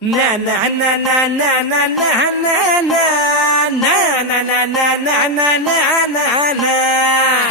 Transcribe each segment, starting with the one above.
Na na na na na na na na na na na na na na na na na na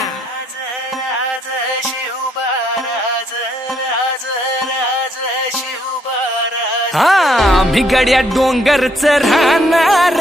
हा भिगड्या डोंगरच राहणार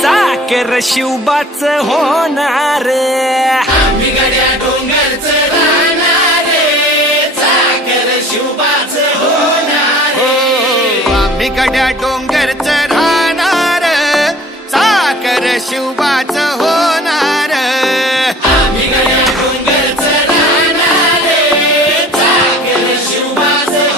चाकर शिवबाच होणार भिगड्या डोंगरच गड्या डोंगरच राहणार. साकर शिवबाच होणार.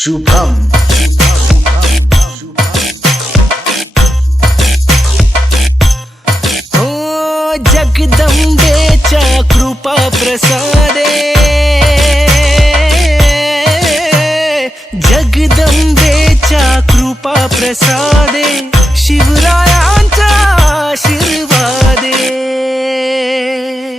शुभम। हो जगदंबेच्या कृपा प्रसादे। जगदंबेच्या कृपा प्रसादे। शिवराया